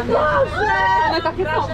One takie są.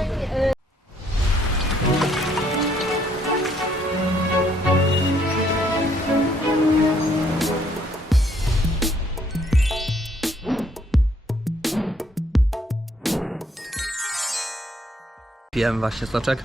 Pijem właśnie soczek.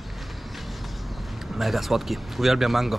Mega słodki. Uwielbiam mango.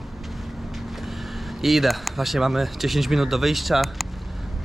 I idę. Właśnie mamy 10 minut do wyjścia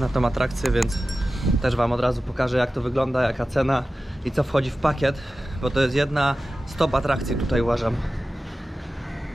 na tą atrakcję, więc też Wam od razu pokażę jak to wygląda, jaka cena i co wchodzi w pakiet, bo to jest jedna stop atrakcji tutaj uważam.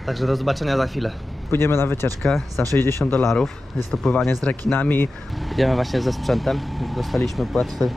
Także do zobaczenia za chwilę. Płyniemy na wycieczkę za 60 dolarów. Jest to pływanie z rekinami. Idziemy właśnie ze sprzętem. Dostaliśmy płetwy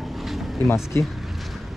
i maski.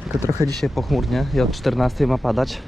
Tylko trochę dzisiaj pochmurnie i od 14 ma padać.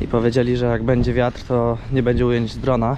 I powiedzieli, że jak będzie wiatr, to nie będzie ujęć z drona.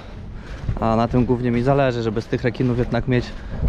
A na tym głównie mi zależy, żeby z tych rekinów jednak mieć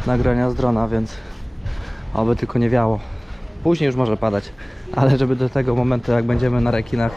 nagrania z drona, więc oby tylko nie wiało. Później już może padać, ale żeby do tego momentu, jak będziemy na rekinach,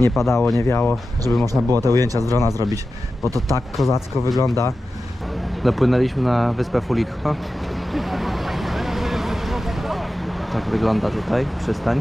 nie padało, nie wiało, żeby można było te ujęcia z drona zrobić, bo to tak kozacko wygląda. Dopłynęliśmy na wyspę Fulikho. Tak wygląda tutaj przystań.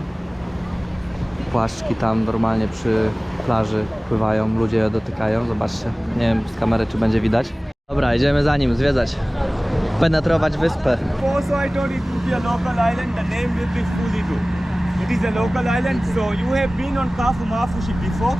Płaszczki tam normalnie przy plaży pływają, ludzie dotykają, zobaczcie. Nie wiem z kamery czy będzie widać. Dobra, idziemy za nim, zwiedzać. Penetrować wyspę. Also, I told it would be a local island. The name will be Fulidu. It is a local island, so you have been on Kafu Mafushi before,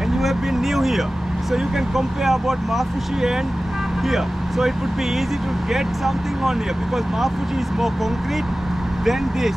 and you have been new here. So you can compare about Mafushi and here. So it would be easy to get something on here because Mafushi is more concrete than this,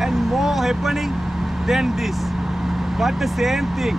and more happening than this. But the same thing,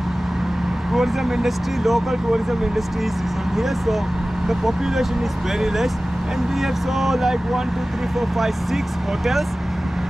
tourism industry, local tourism industry is on here, so the population is very less. And we have so like one, two, three, four, five, six hotels,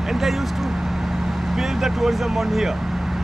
and they used to build the tourism on here.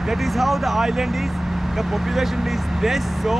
That is how the island is. The population is less, so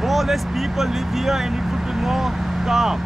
more or less people live here, and it would be more calm.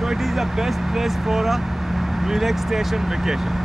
So it is the best place for a relaxation vacation.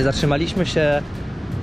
Nie zatrzymaliśmy się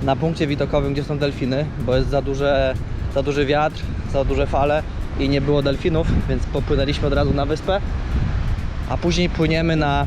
na punkcie widokowym, gdzie są delfiny, bo jest za, duże, za duży wiatr, za duże fale i nie było delfinów, więc popłynęliśmy od razu na wyspę. A później płyniemy na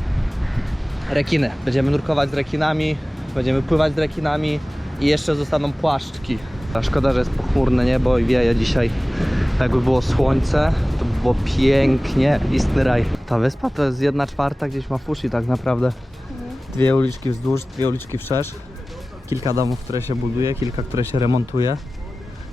rekiny. Będziemy nurkować z rekinami, będziemy pływać z rekinami i jeszcze zostaną płaszczki. Szkoda, że jest pochmurne niebo i wieje dzisiaj. Jakby było słońce, to by było pięknie, istny raj. Ta wyspa to jest jedna czwarta gdzieś Mafushi tak naprawdę. Dwie uliczki wzdłuż, dwie uliczki wszerz. Kilka domów, które się buduje, kilka, które się remontuje.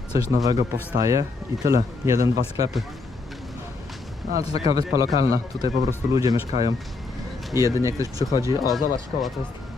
Coś nowego powstaje i tyle. Jeden, dwa sklepy. No, ale to taka wyspa lokalna. Tutaj po prostu ludzie mieszkają. I jedynie ktoś przychodzi. O, zobacz, szkoła to jest.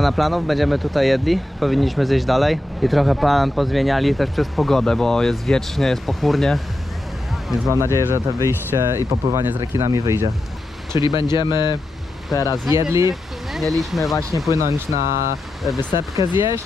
Zmiana planów, będziemy tutaj jedli, powinniśmy zejść dalej? I trochę plan pozmieniali też przez pogodę, bo jest wiecznie, jest pochmurnie, więc mam nadzieję, że to wyjście i popływanie z rekinami wyjdzie. Czyli będziemy teraz jedli, mieliśmy właśnie płynąć na wysepkę zjeść,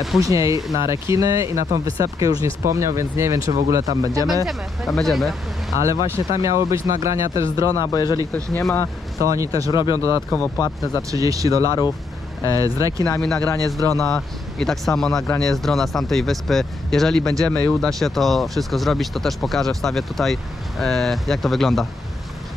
e, później na rekiny i na tą wysepkę już nie wspomniał, więc nie wiem czy w ogóle tam będziemy. będziemy, Tam będziemy. Ale właśnie tam miały być nagrania też z drona, bo jeżeli ktoś nie ma, to oni też robią dodatkowo płatne za 30 dolarów z rekinami nagranie z drona i tak samo nagranie z drona z tamtej wyspy. Jeżeli będziemy i uda się to wszystko zrobić, to też pokażę, wstawię tutaj e, jak to wygląda.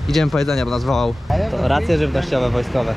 Idziemy po jedzenie, bo nas wołał. To racje żywnościowe wojskowe.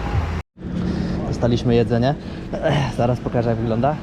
Dostaliśmy jedzenie. Ech, zaraz pokażę jak wygląda.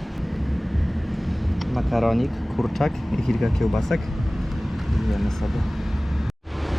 Makaronik, kurczak i kilka kiełbasek. Zjemy sobie.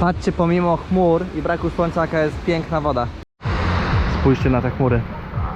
Patrzcie, pomimo chmur i braku słońca, jaka jest piękna woda. Spójrzcie na te chmury.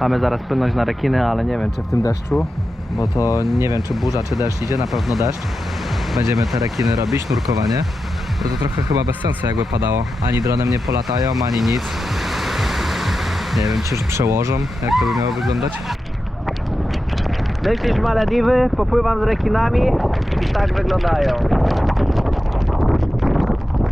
Mamy zaraz płynąć na rekiny, ale nie wiem czy w tym deszczu, bo to nie wiem czy burza, czy deszcz idzie, na pewno deszcz. Będziemy te rekiny robić, nurkowanie. To, to trochę chyba bez sensu jakby padało. Ani dronem nie polatają, ani nic. Nie wiem, czy już przełożą, jak to by miało wyglądać. Myślisz Malediwy, popływam z rekinami i tak wyglądają.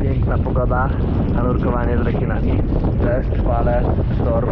Piękna pogoda. na nurkowanie z rekinami. Deszcz, fale, sztorm.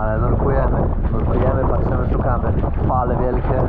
Ale nurkujemy, nurkujemy, patrzymy, szukamy. Fale wielkie.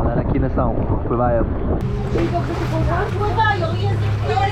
Ale rekiny są, pływają. Pływają, jest,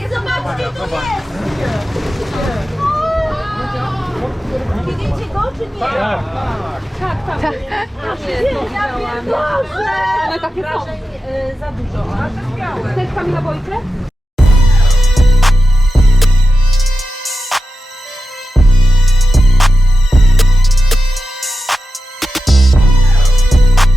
jest, zobaczcie, tu jest! Widzicie go, czy nie? Tak, tak. tak. Ja pierdolę! Ale takie są. za dużo. Chcesz Kamila Bojcze?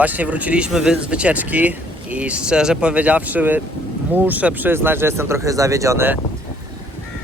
Właśnie wróciliśmy z wycieczki i szczerze powiedziawszy muszę przyznać, że jestem trochę zawiedziony,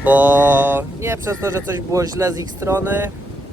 bo nie przez to, że coś było źle z ich strony,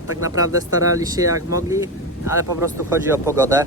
tak naprawdę starali się jak mogli, ale po prostu chodzi o pogodę.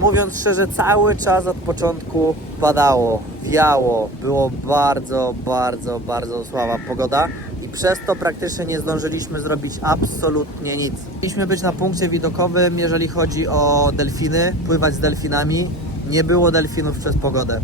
Mówiąc szczerze, cały czas od początku padało, wiało, było bardzo, bardzo, bardzo słaba pogoda przez to praktycznie nie zdążyliśmy zrobić absolutnie nic. Mieliśmy być na punkcie widokowym, jeżeli chodzi o delfiny, pływać z delfinami. Nie było delfinów przez pogodę.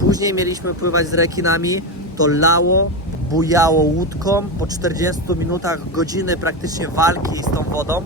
Później mieliśmy pływać z rekinami, to lało, bujało łódką. Po 40 minutach, godziny praktycznie walki z tą wodą,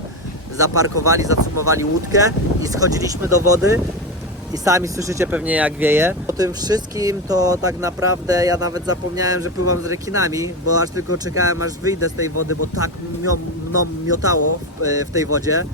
zaparkowali, zacumowali łódkę i schodziliśmy do wody i sami słyszycie pewnie jak wieje. Po tym wszystkim to tak naprawdę ja nawet zapomniałem, że pływam z rekinami, bo aż tylko czekałem aż wyjdę z tej wody, bo tak mną, miotało w, w tej wodzie,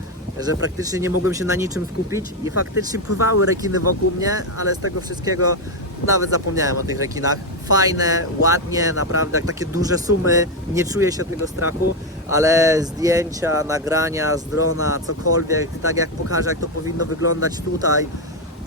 że praktycznie nie mogłem się na niczym skupić i faktycznie pływały rekiny wokół mnie, ale z tego wszystkiego nawet zapomniałem o tych rekinach. Fajne, ładnie, naprawdę jak takie duże sumy, nie czuję się tego strachu, ale zdjęcia, nagrania z drona, cokolwiek, tak jak pokażę jak to powinno wyglądać tutaj,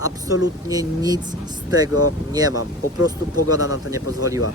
absolutnie nic z tego nie mam. Po prostu pogoda nam to nie pozwoliła.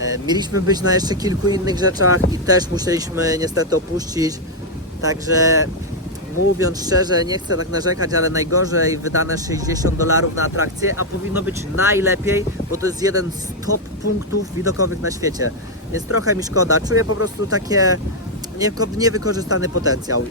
E, Mieliśmy być na jeszcze kilku innych rzeczach i też musieliśmy niestety opuścić. Także mówiąc szczerze, nie chcę tak narzekać, ale najgorzej wydane 60 dolarów na atrakcję, a powinno być najlepiej, bo to jest jeden z top punktów widokowych na świecie. Więc trochę mi szkoda. Czuję po prostu takie niewykorzystany potencjał.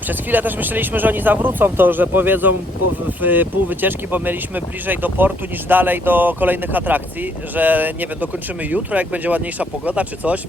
Przez chwilę też myśleliśmy, że oni zawrócą to, że powiedzą po- w pół wycieczki, bo mieliśmy bliżej do portu niż dalej do kolejnych atrakcji, że nie wiem, dokończymy jutro, jak będzie ładniejsza pogoda czy coś.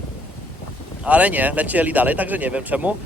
Ale nie, lecieli dalej, także nie wiem czemu.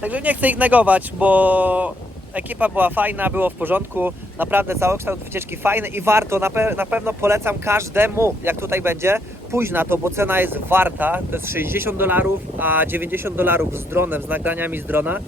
Także nie chcę ich negować, bo ekipa była fajna, było w porządku. Naprawdę całokształt wycieczki fajny i warto, na, pe- na pewno polecam każdemu, jak tutaj będzie, pójść na to, bo cena jest warta. To jest 60 dolarów, a 90 dolarów z dronem, z nagraniami z drona.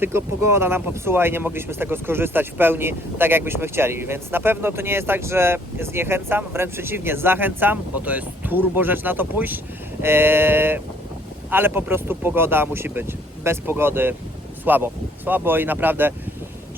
Tylko pogoda nam popsuła i nie mogliśmy z tego skorzystać w pełni, tak jakbyśmy chcieli. Więc na pewno to nie jest tak, że zniechęcam, wręcz przeciwnie, zachęcam, bo to jest turbo rzecz na to pójść. Eee, ale po prostu pogoda musi być. Bez pogody słabo. Słabo i naprawdę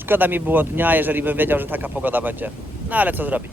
szkoda mi było dnia, jeżeli bym wiedział, że taka pogoda będzie. No ale co zrobić?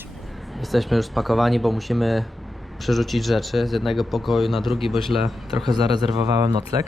Jesteśmy już spakowani, bo musimy przerzucić rzeczy z jednego pokoju na drugi, bo źle trochę zarezerwowałem nocleg.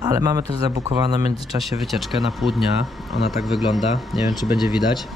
Ale mamy też zabukowaną w międzyczasie wycieczkę na pół dnia. Ona tak wygląda. Nie wiem, czy będzie widać.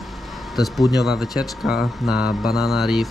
To jest południowa wycieczka na Banana Reef,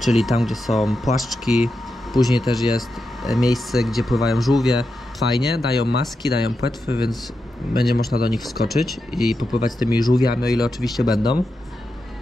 czyli tam, gdzie są płaszczki. Później też jest e, miejsce, gdzie pływają żółwie. Fajnie, dają maski, dają płetwy, więc będzie można do nich wskoczyć i popływać z tymi żółwiami, o ile oczywiście będą.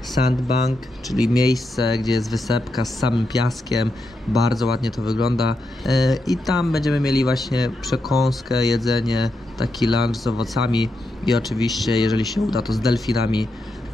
Sandbank, czyli miejsce, gdzie jest wysepka z samym piaskiem. Bardzo ładnie to wygląda. E, I tam będziemy mieli właśnie przekąskę, jedzenie, taki lunch z owocami i oczywiście, jeżeli się uda, to z delfinami.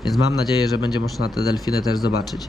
Więc mam nadzieję, że będzie można te delfiny też zobaczyć,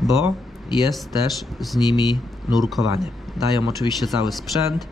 bo jest też z nimi nurkowanie. Dają oczywiście cały sprzęt.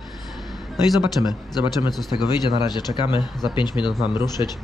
No i zobaczymy. Zobaczymy, co z tego wyjdzie. Na razie czekamy. Za 5 minut mamy ruszyć.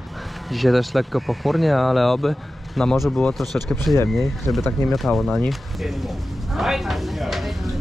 Dzisiaj też lekko pochmurnie, ale oby na morzu było troszeczkę przyjemniej, żeby tak nie miotało na nich.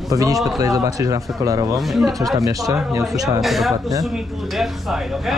Powinniśmy tutaj zobaczyć rafę kolorową i coś tam jeszcze. Nie usłyszałem tego dokładnie.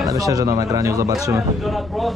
Ale myślę, że na nagraniu zobaczymy,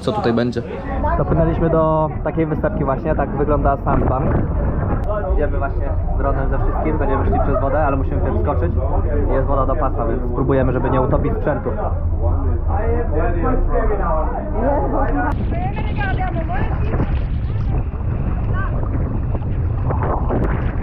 co tutaj będzie. Dopłynęliśmy do takiej występki właśnie, tak wygląda Sandbank. Idziemy właśnie z dronem ze wszystkim, będziemy szli przez wodę, ale musimy pierw skoczyć. Jest woda do pasa, więc spróbujemy, żeby nie utopić sprzętu.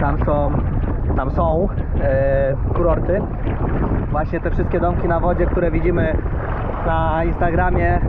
Tam są, tam są e, kurorty. Właśnie te wszystkie domki na wodzie, które widzimy na Instagramie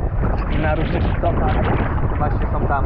i na różnych TikTokach, właśnie są tam.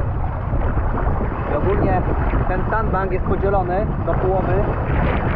I ogólnie ten sandbank jest podzielony do połowy,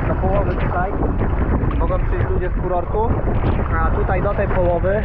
do połowy tutaj. Mogą przyjść ludzie z kurortu, a tutaj do tej połowy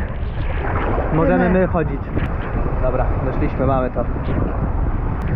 możemy my chodzić. Dobra, wyszliśmy, mamy to.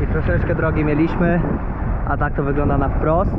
I troszeczkę drogi mieliśmy, a tak to wygląda na wprost,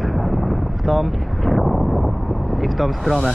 w tą i w tą stronę.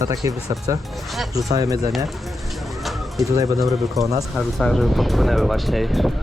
Na takiej wysepce rzucają jedzenie. I tutaj będą ryby koło nas, a rzucają, żeby podpłynęły właśnie.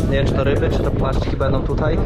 Nie wiem czy to ryby, czy to płaszczki będą tutaj.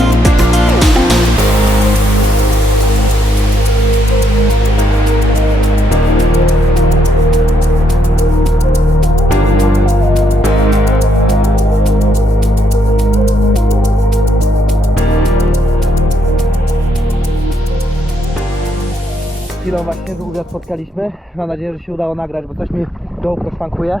Chwilą właśnie długo spotkaliśmy. Mam nadzieję, że się udało nagrać, bo coś mi GoPro szwankuje.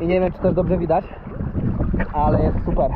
I nie wiem, czy też dobrze widać, ale jest super.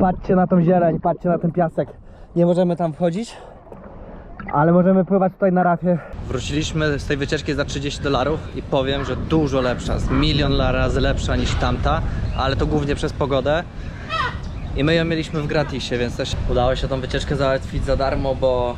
Patrzcie na tą zieleń, patrzcie na ten piasek. Nie możemy tam wchodzić, ale możemy pływać tutaj na rafie. Wróciliśmy z tej wycieczki za 30 dolarów i powiem, że dużo lepsza, z milion razy lepsza niż tamta, ale to głównie przez pogodę. I my ją mieliśmy w gratisie, więc też udało się tą wycieczkę załatwić za darmo, bo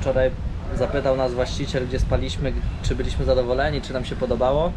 wczoraj zapytał nas właściciel, gdzie spaliśmy, czy byliśmy zadowoleni, czy nam się podobało.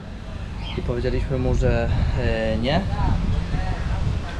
I powiedzieliśmy mu, że e, nie.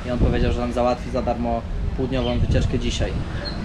I on powiedział, że nam załatwi za darmo półdniową wycieczkę dzisiaj.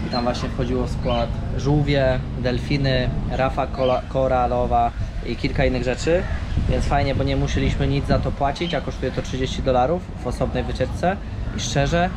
I tam właśnie wchodziło w skład żółwie, delfiny, rafa koralowa i kilka innych rzeczy. Więc fajnie, bo nie musieliśmy nic za to płacić, a kosztuje to 30 dolarów w osobnej wycieczce. I szczerze,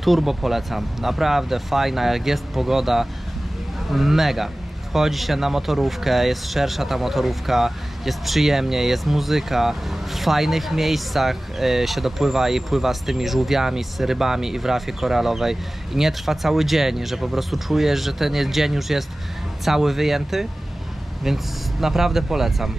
turbo polecam. Naprawdę fajna, jak jest pogoda, mega. Wchodzi się na motorówkę, jest szersza ta motorówka, jest przyjemnie, jest muzyka. W fajnych miejscach e, się dopływa i pływa z tymi żółwiami, z rybami i w rafie koralowej. I nie trwa cały dzień, że po prostu czujesz, że ten dzień już jest cały wyjęty. Więc naprawdę polecam.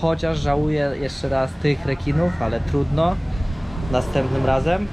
Chociaż żałuję jeszcze raz tych rekinów, ale trudno. Następnym razem.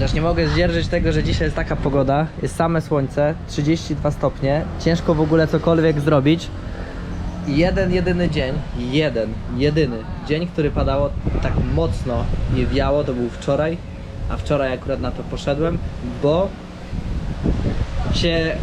Chociaż nie mogę zdzierżyć tego, że dzisiaj jest taka pogoda, jest same słońce, 32 stopnie, ciężko w ogóle cokolwiek zrobić. Jeden, jedyny dzień, jeden, jedyny dzień, który padało tak mocno i wiało, to był wczoraj, a wczoraj akurat na to poszedłem, bo się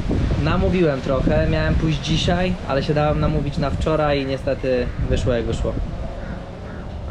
namówiłem trochę, miałem pójść dzisiaj, ale się dałem namówić na wczoraj i niestety wyszło jak wyszło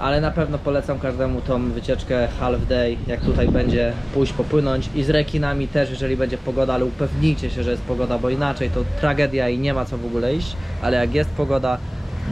ale na pewno polecam każdemu tą wycieczkę half day, jak tutaj będzie pójść popłynąć. I z rekinami też, jeżeli będzie pogoda, ale upewnijcie się, że jest pogoda, bo inaczej to tragedia i nie ma co w ogóle iść, ale jak jest pogoda,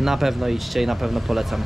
na pewno idźcie i na pewno polecam.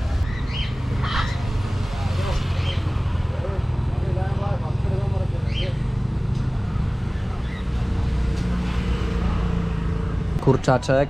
Kurczaczek,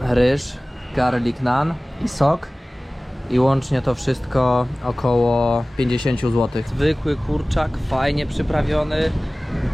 ryż, garlic naan i sok i łącznie to wszystko około 50 zł. Zwykły kurczak, fajnie przyprawiony,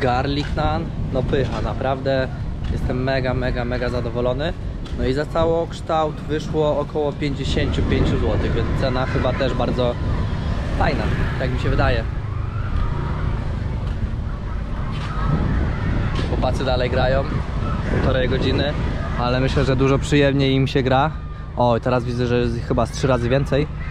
garlic naan, no pycha, naprawdę jestem mega, mega, mega zadowolony. No i za całokształt wyszło około 55 zł, więc cena chyba też bardzo fajna, tak mi się wydaje. Chłopacy dalej grają, półtorej godziny, ale myślę, że dużo przyjemniej im się gra. O, teraz widzę, że jest chyba z trzy razy więcej,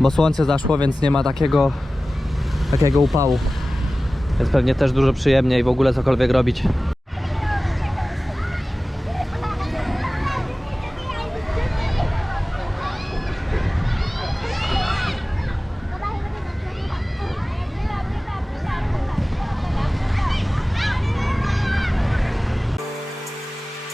bo słońce zaszło, więc nie ma takiego, takiego upału. Więc pewnie też dużo przyjemniej w ogóle cokolwiek robić.